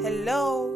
Hello,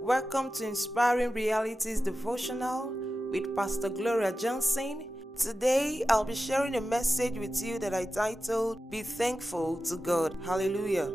welcome to Inspiring Realities Devotional with Pastor Gloria Johnson. Today, I'll be sharing a message with you that I titled Be Thankful to God. Hallelujah.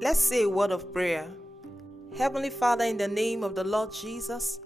Let's say a word of prayer. Heavenly Father, in the name of the Lord Jesus,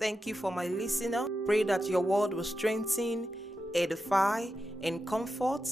thank you for my listener. Pray that your word will strengthen, edify, and comfort.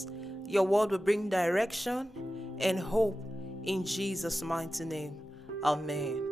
Your word will bring direction and hope in Jesus' mighty name. Amen.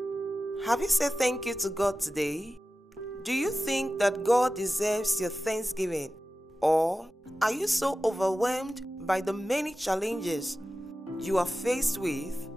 Have you said thank you to God today? Do you think that God deserves your thanksgiving? Or are you so overwhelmed by the many challenges you are faced with?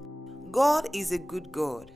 God is a good God.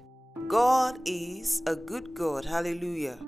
God is a good God. Hallelujah.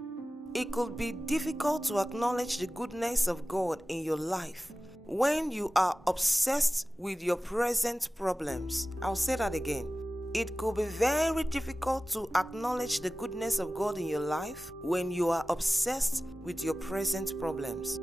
It could be difficult to acknowledge the goodness of God in your life when you are obsessed with your present problems. I'll say that again. It could be very difficult to acknowledge the goodness of God in your life when you are obsessed with your present problems.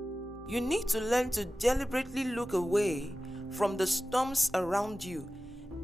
You need to learn to deliberately look away from the storms around you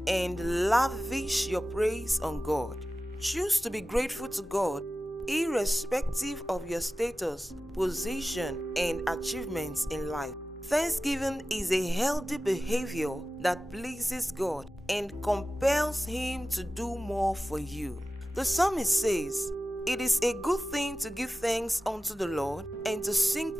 and lavish your praise on God. Choose to be grateful to God irrespective of your status, position, and achievements in life. Thanksgiving is a healthy behavior that pleases God and compels Him to do more for you. The psalmist says, It is a good thing to give thanks unto the Lord and to sing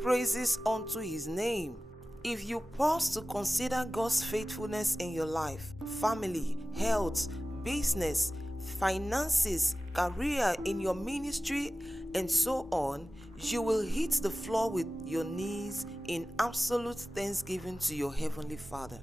praises unto His name. If you pause to consider God's faithfulness in your life, family, health, business, finances, career, in your ministry, and so on, you will hit the floor with your knees in absolute thanksgiving to your Heavenly Father.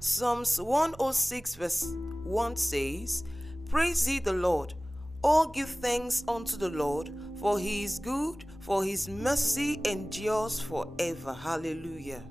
Psalms 106, verse 1 says, Praise ye the Lord. All give thanks unto the Lord, for he is good, for his mercy endures forever. Hallelujah.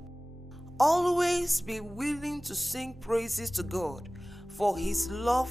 Always be willing to sing praises to God for his love,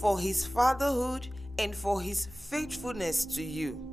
for his fatherhood, and for his faithfulness to you.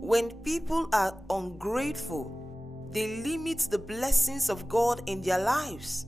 When people are ungrateful, they limit the blessings of God in their lives.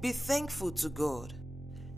Be thankful to God.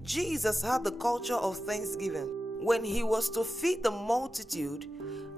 Jesus had the culture of thanksgiving. When he was to feed the multitude,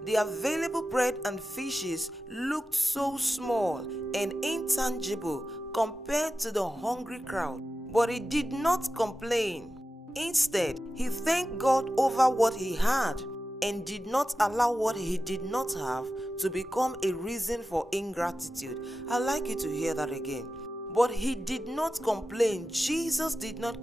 the available bread and fishes looked so small and intangible compared to the hungry crowd, but he did not complain. Instead, he thanked God over what he had and did not allow what he did not have to become a reason for ingratitude. I'd like you to hear that again. But he did not complain. Jesus did not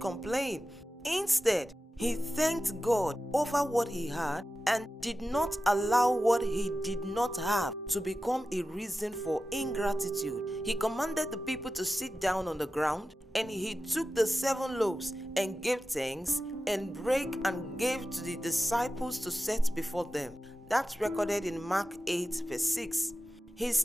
complain. Instead, he thanked God over what he had and did not allow what he did not have to become a reason for ingratitude. He commanded the people to sit down on the ground and he took the seven loaves and gave thanks and break and gave to the disciples to set before them. That's recorded in Mark 8, verse 6. His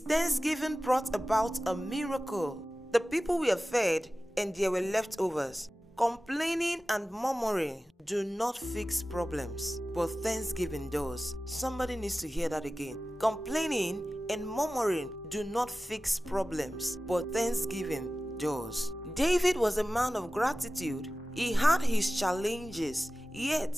thanksgiving brought about a miracle the people were fed and there were leftovers. Complaining and murmuring do not fix problems, but thanksgiving does. Somebody needs to hear that again. Complaining and murmuring do not fix problems, but thanksgiving does. David was a man of gratitude. He had his challenges, yet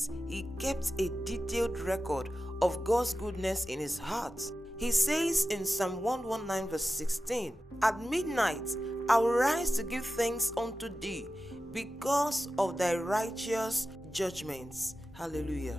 he kept a detailed record of God's goodness in his heart. He says in Psalm 119, verse 16, At midnight I will rise to give thanks unto thee because of thy righteous judgments. Hallelujah.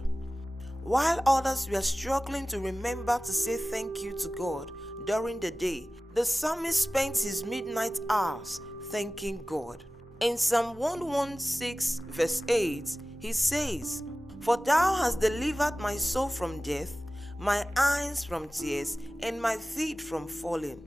While others were struggling to remember to say thank you to God during the day, the psalmist spent his midnight hours thanking God. In Psalm 116, verse 8, he says, For thou hast delivered my soul from death, my eyes from tears, and my feet from falling.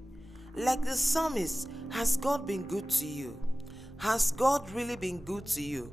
Like the psalmist, has God been good to you? Has God really been good to you?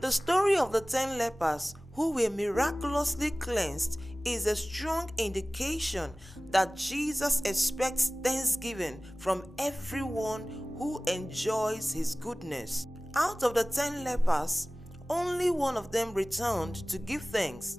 The story of the ten lepers who were miraculously cleansed is a strong indication that Jesus expects thanksgiving from everyone who enjoys his goodness. Out of the ten lepers, only one of them returned to give thanks.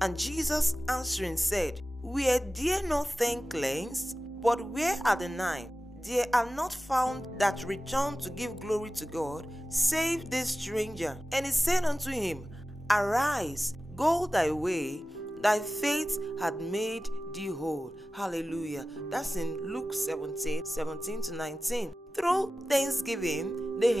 And Jesus answering said, Were there not ten cleansed? But where are the nine? There are not found that return to give glory to God, save this stranger. And he said unto him, Arise, Go thy way, thy faith had made thee whole. Hallelujah. That's in Luke 17 17 to 19. Through thanksgiving, the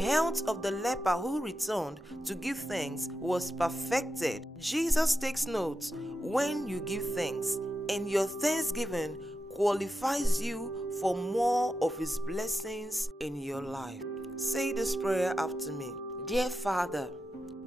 health of the leper who returned to give thanks was perfected. Jesus takes notes when you give thanks, and your thanksgiving qualifies you for more of His blessings in your life. Say this prayer after me Dear Father,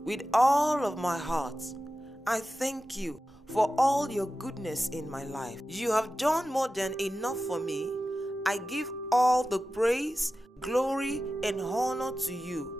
with all of my heart, I thank you for all your goodness in my life. You have done more than enough for me. I give all the praise, glory, and honor to you.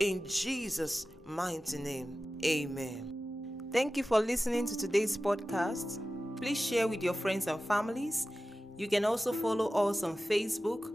In Jesus' mighty name, amen. Thank you for listening to today's podcast. Please share with your friends and families. You can also follow us on Facebook.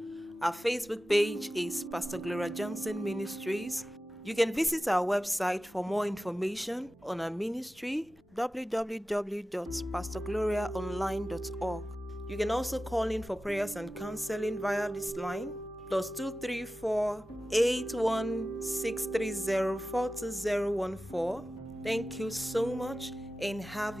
Our Facebook page is Pastor Gloria Johnson Ministries. You can visit our website for more information on our ministry www.pastorgloriaonline.org. You can also call in for prayers and counseling via this line plus 234 81630 Thank you so much and have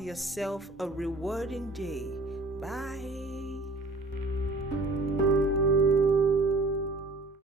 yourself a rewarding day. Bye.